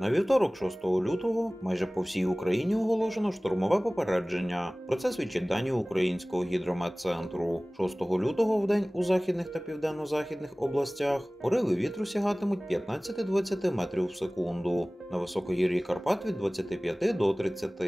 На вівторок, 6 лютого, майже по всій Україні оголошено штурмове попередження. Про це свідчать дані Українського гідрометцентру. 6 лютого в день у західних та південно-західних областях пориви вітру сягатимуть 15-20 метрів в секунду. На високогір'ї Карпат від 25 до 30.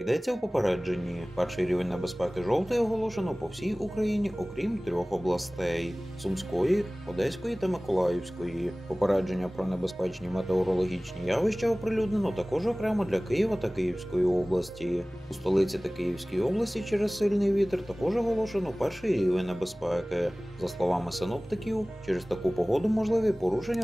Йдеться у попередженні. Перший рівень небезпеки жовтий оголошено по всій Україні, окрім трьох областей: Сумської, Одеської та Миколаївської. Попередження про небезпечні метеорологічні явища оприлюднено також окремо для Києва та Київської області. У столиці та Київській області через сильний вітер також оголошено перший рівень небезпеки. За словами синоптиків, через таку погоду можливі порушення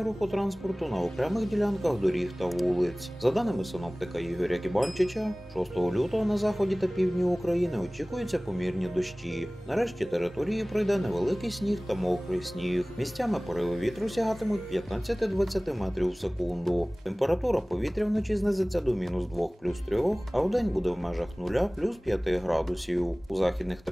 руху транспорту на окремих ділянках доріг та вулиць. За даними синоптика Ігоря Кібальчича, 6 лютого на заході та півдні України очікуються помірні дощі. Нарешті території пройде невеликий сніг та мокрий сніг. Місцями пориви вітру сягатимуть 15-20 метрів в секунду. Температура повітря вночі знизиться до мінус 2 плюс 3, а вдень буде в межах 0 плюс 5 градусів. У західних та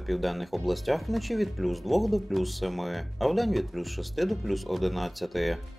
південних областях вночі від плюс 2 до плюс 7, а вдень від плюс 6 до плюс 11.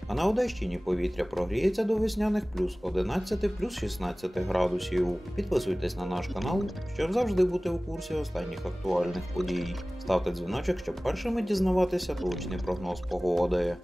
А на Одещині повітря прогріється до весняних плюс 11 плюс 16 градусів. Підписуйтесь на наш канал, щоб завжди бути у курсі останніх актуальних подій. Ставте дзвіночок, щоб першими дізнаватися точний прогноз погоди.